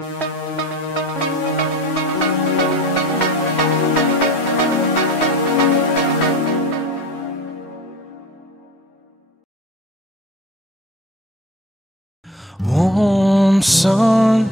Warm sun,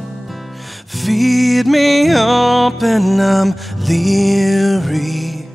feed me up and I'm leery,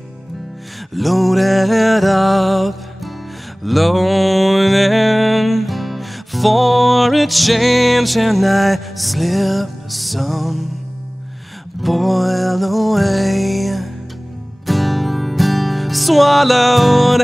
loaded up, loading for change, and I slip some, boil away, swallowed,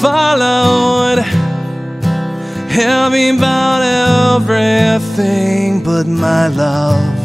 followed heavy about everything but my love.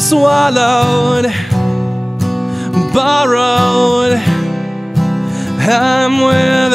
Swallowed, borrowed. I'm with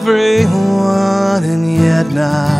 everyone and yet not.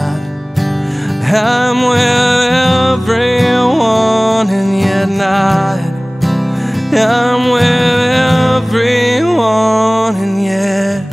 I'm with everyone and yet not. I'm with everyone and yet.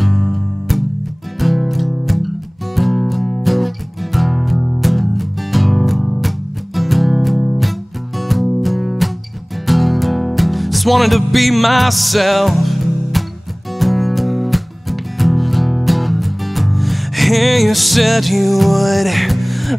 Just wanted to be myself. Here you said you would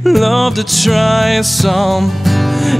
love to try some.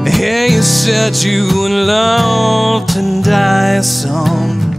Here you said you would love to die some.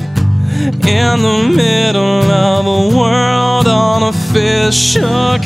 In the middle of a world on a fish hook.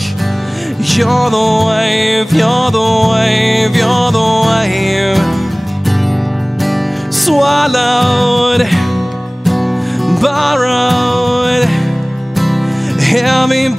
You're the wave, you're the wave, you're the wave swallowed, borrowed, heavy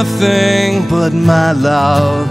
everything but my love.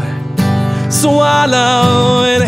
Swallowed,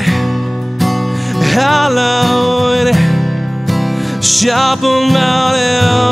hallowed, sharp about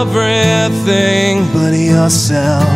everything but yourself.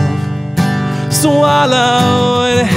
Swallowed,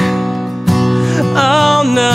oh no.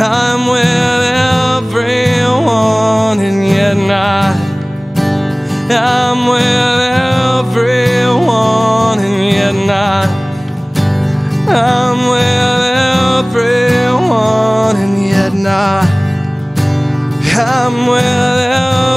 I'm with everyone and yet not. I'm with everyone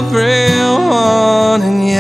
everyone and yet.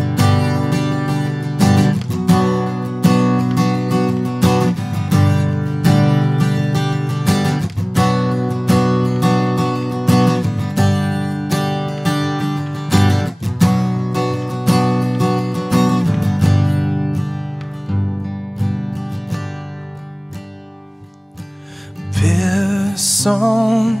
On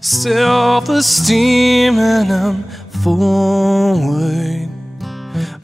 self-esteem and I'm forward.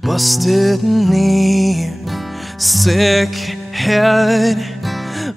Busted knee sick head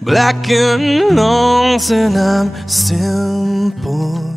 blackened lungs and I'm simple.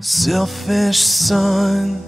Selfish son.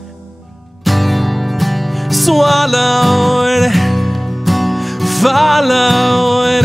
Swallowed followed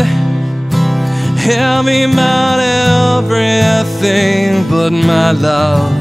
heavy about everything but my love.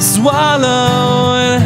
Swallowed,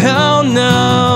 hell no.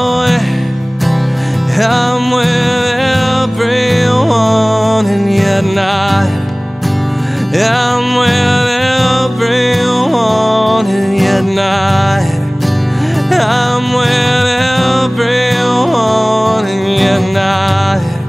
I'm with everyone and yet not. I'm with everyone and yet not. I'm with everyone and yet not.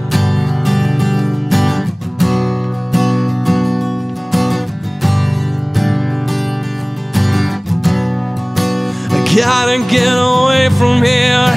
Gotta get away from here.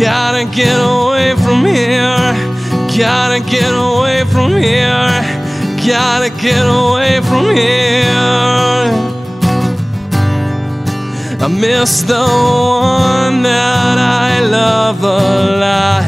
Gotta get away from here. Gotta get away from here. Gotta get away from here. I miss the one that I love a lot.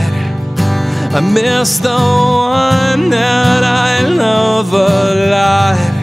I miss the one that I love a lot.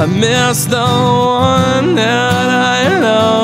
I miss the one that I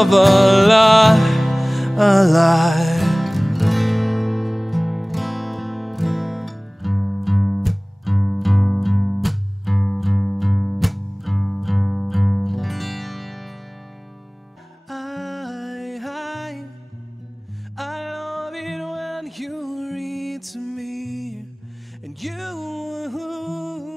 love a lie, a lot.